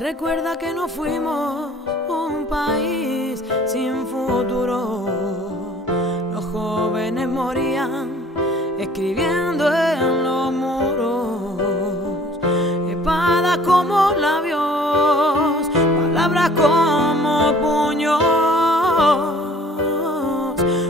Recuerda que no fuimos un país sin futuro. Los jóvenes morían escribiendo en los muros. Espadas como labios, palabras como puños.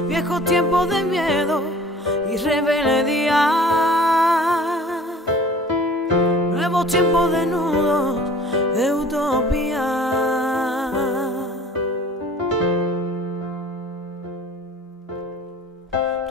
Viejos tiempos de miedo y rebeldía. Nuevos tiempos de de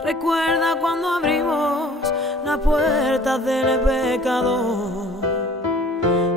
Recuerda cuando abrimos las puertas del pecado,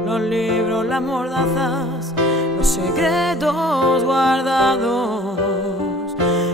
los libros, las mordazas, los secretos guardados,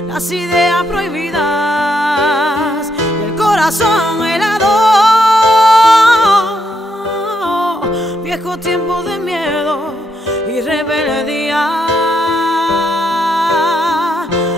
las ideas prohibidas,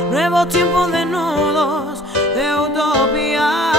Nuevos tiempos de nudos de utopía.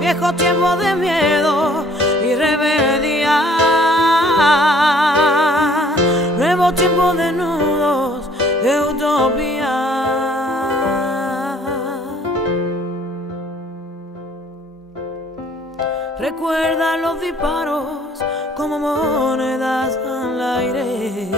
Viejo tiempo de miedo y rebeldía. Nuevos tiempos de nudos de utopía. Recuerda los disparos como monedas al aire.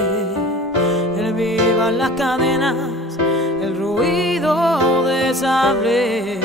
El viva las cadenas, el ruido de sables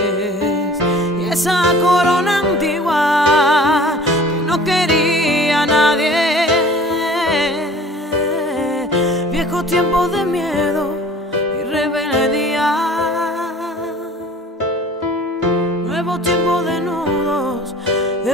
y esa corona antigua que no quería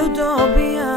utopía.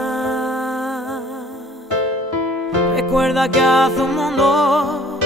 Recuerda que hace un mundo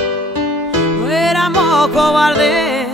no éramos cobardes,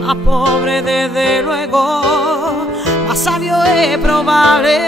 más pobres desde luego, más sabio es probable.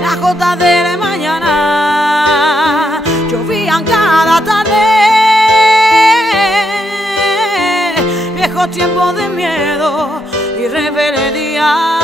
Las gotas de la mañana llovían cada tarde. Viejos tiempos de miedo y rebeldía.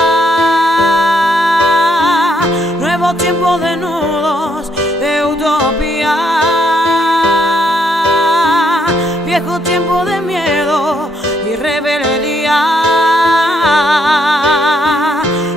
Nuevos tiempos de nudos de utopía. Viejos tiempos de miedo y rebeldía.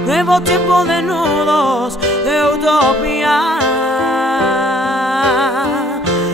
Nuevos tiempos de nudos de utopía.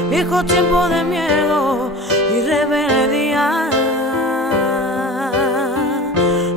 Viejos tiempos de miedo y rebeldía.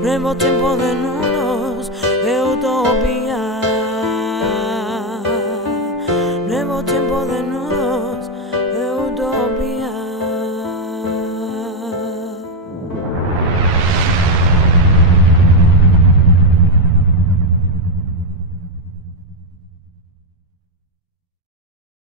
Nuevos tiempos de nudos de utopía.